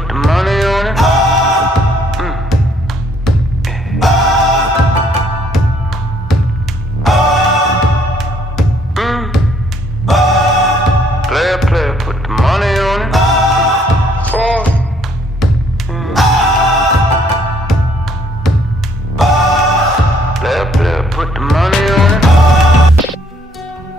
put the money on it.